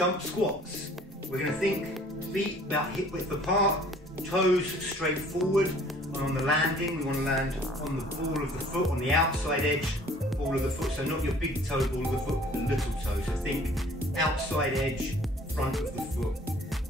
jump squats. We're gonna think feet about hip width apart, toes straight forward, and on the landing, we wanna land on the ball of the foot, on the outside edge, ball of the foot. So not your big toe ball of the foot, but the little toe. So think outside edge, front of the foot.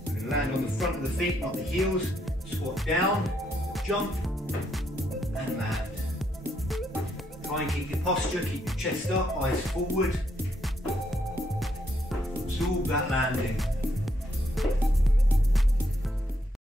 We're gonna land on the front of the feet, not the heels. Squat down, jump, and land. Try and keep your posture, keep your chest up, eyes forward, Absorb that landing.